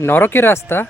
নরকের রাস্তা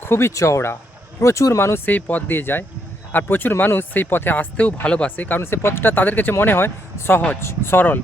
খুবই চওড়া। প্রচুর মানুষ সেই পথ দিয়ে যায় আর প্রচুর মানুষ সেই পথে আসতেও ভালোবাসে কারণ সেই পথটা তাদের কাছে মনে হয় সহজ, সরল।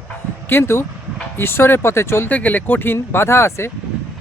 কিন্তু ঈশ্বরের পথে চলতে গেলে কঠিন বাধা আসে।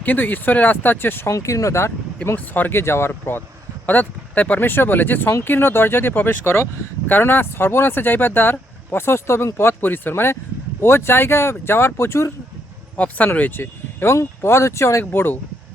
কিন্তু ঈশ্বরের রাস্তা হচ্ছে সংকীর্ণ দ্বার এবং স্বর্গে যাওয়ার পথ। অর্থাৎ তাই পরমেশ্বর বলে যে, সংকীর্ণ দরজা দিয়ে প্রবেশ করো, কেননা সর্বনাশে যাইবার দ্বার প্রশস্ত এবং পথ পরিসর মানে ও জায়গায় যাওয়ার প্রচুর অপশান রয়েছে এবং পথ হচ্ছে অনেক বড়।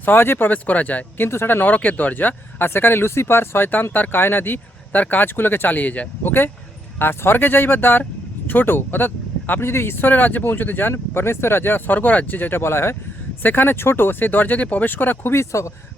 সহজে প্রবেশ করা যায়। কিন্তু সেটা নরকের দরজা, আর সেখানে লুসিফার, শয়তান, তার কায়নাদি, তার কাজগুলোকে চালিয়ে যায়, ওকে? আর স্বর্গে যাইবার দ্বার ছোট, অর্থাৎ আপনি যদি ঈশ্বরের রাজ্যে পৌঁছতে যান পরমেশ্বর রাজ্যে, স্বর্গরাজ্যে যেটা বলা হয়, সেখানে ছোট, সেই দরজা দিয়ে প্রবেশ করা খুবই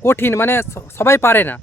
কঠিন মানে সবাই পারে না।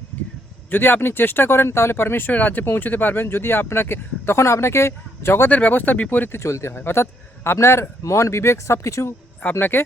যদি আপনি চেষ্টা করেন, তাহলে পরমেশ্বরের রাজ্যে পৌঁছতে পারবেন। যদি আপনাকে, তখন আপনাকে জগতের ব্যবস্থার বিপরীতে চলতে হয়। অর্থাৎ আপনার মন, বিবেক সব কিছু আপনাকে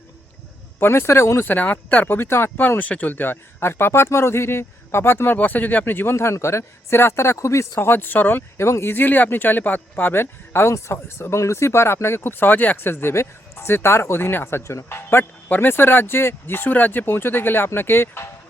পরমেশ্বরের অনুষ্ঠানে আত্মার, পবিত্র আত্মার অনুষ্ঠানে চলতে হয়। আর পাপাত্মার অধীনে, পাপাত্মার বসে যদি আপনি জীবন ধারণ করেন, সে রাস্তাটা খুবই সহজ, সরল এবং ইজিলি আপনি চাইলে পাবেন এবং এবং লুসিফার আপনাকে খুব সহজে অ্যাক্সেস দেবে সে তার অধীনে আসার জন্য। বাট পরমেশ্বর রাজ্যে, যিশুর রাজ্যে পৌঁছতে গেলে আপনাকে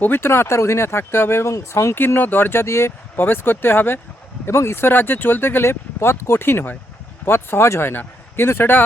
পবিত্র আত্মার অধীনে থাকতে হবে এবং সংকীর্ণ দরজা দিয়ে প্রবেশ করতে হবে এবং ঈশ্বর রাজ্যে চলতে গেলে পথ কঠিন হয়, পথ সহজ হয় না। কিন্তু সেটা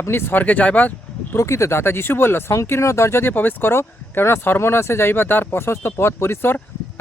আপনি স্বর্গে যাইবার প্রকৃত দাতা যিশু বলল সংকীর্ণ দরজা দিয়ে প্রবেশ করো, কেননা সর্বনাশে যাইবার তার প্রশস্ত পথ, পরিসর,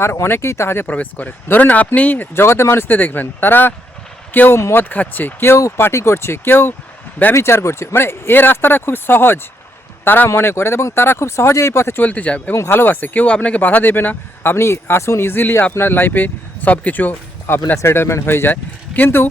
আর অনেকেই তাহাতে প্রবেশ করে। ধরুন আপনি জগতে মানুষদের দেখবেন, তারা কেউ মদ খাচ্ছে, কেউ পার্টি করছে, কেউ ব্যভিচার করছে মানে এ রাস্তাটা খুব সহজ, তারা মনে করে এবং তারা খুব সহজে এই পথে চলতে যায় এবং ভালোবাসে। কেউ আপনাকে বাধা দেবে না, আপনি আসুন ইজিলি আপনার লাইফে সব কিছু আপনার সেটেলমেন্ট হয়ে যায়। কিন্তু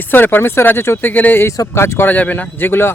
ঈশ্বরে পরমেশ্বর রাজ্যে চলতে গেলে এই সব কাজ করা যাবে না, যেগুলো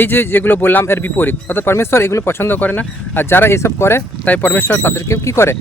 এই যে যেগুলো বললাম এর বিপরীত, অর্থাৎ পরমেশ্বর এগুলো পছন্দ করে না, আর যারা এসব করে, তাই পরমেশ্বর তাদেরকে কি করে?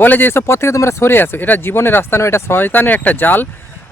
বলে যে এসব পথ থেকে তোমরা সরে আসো, এটা জীবনের রাস্তা নয়, এটা শয়তানের একটা জাল,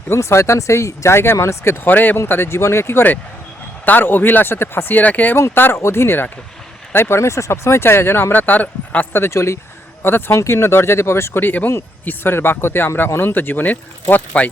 এবং শয়তান সেই জায়গায় মানুষকে ধরে এবং তাদের জীবনকে কি করে? তার অভিলাষাতে ফাঁসিয়ে রাখে এবং তার অধীনে রাখে। তাই পরমেশ্বর সবসময় চায় যেন আমরা তার রাস্তাতে চলি, অর্থাৎ সংকীর্ণ দরজা দিয়ে প্রবেশ করি এবং ঈশ্বরের বাক্যতে আমরা অনন্ত জীবনের পথ পাই।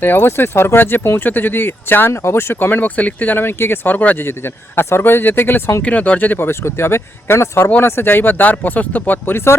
তাই অবশ্যই স্বর্গরাজ্যে পৌঁছতে যদি চান, অবশ্যই কমেন্ট বক্সে লিখতে জানাবেন কে কে স্বর্গরাজ্যে যেতে চান। আর স্বর্গরাজ্যে যেতে গেলে সংকীর্ণ দরজা দিয়ে প্রবেশ করতে হবে। কেননা সর্বনাশে যাইবার দ্বার প্রশস্ত পথ পরিসর,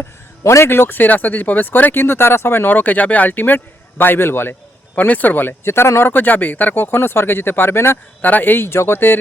অনেক লোক সেই রাস্তা দিয়ে প্রবেশ করে, কিন্তু তারা সবাই নরকে যাবে আলটিমেট বাইবেল বলে, পরমেশ্বর বলে, যে তারা নরকে যাবে, তারা কখনো স্বর্গে যেতে পারবে না। তারা এই জগতের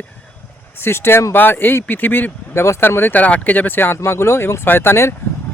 সিস্টেম বা এই পৃথিবীর ব্যবস্থার মধ্যে তারা আটকে যাবে সেই আত্মাগুলো এবং শয়তানের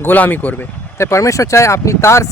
গোলামি করবে। তাই পরমেশ্বর চায় আপনি তার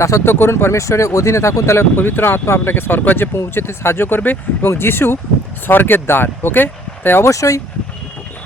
দাসত্ব করুন, পরমেশ্বরের অধীনে থাকুন, তাহলে পবিত্র আত্মা আপনাকে স্বর্গরাজ্যে পৌঁছতে সাহায্য করবে এবং যিশু স্বর্গের দ্বার ওকে তাই অবশ্যই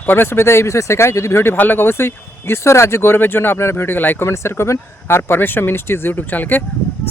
পরমেশ্বর বেদা এই বিষয়ে শেখায়। যদি ভিডিওটি ভালো লাগে, অবশ্যই ঈশ্বর রাজ্যে গৌরবের জন্য আপনারা ভিডিওটিকে লাইক কমেন্ট শেয়ার করবেন। আর পরমেশ্বর মিনিস্ট্রিজ ইউটিউব চ্যানেলকে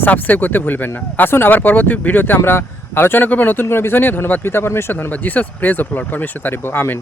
সাবস্ক্রাইব করতে ভুলবেন না। আসুন, আবার পরবর্তী ভিডিওতে আমরা আলোচনা করব নতুন কোনো বিষয় নিয়ে। ধন্যবাদ পিতা পরমেশ্বর, ধন্যবাদ জিসাস প্রেজ অফ লর্ড পরমেশ্বর তারিব, আমিন।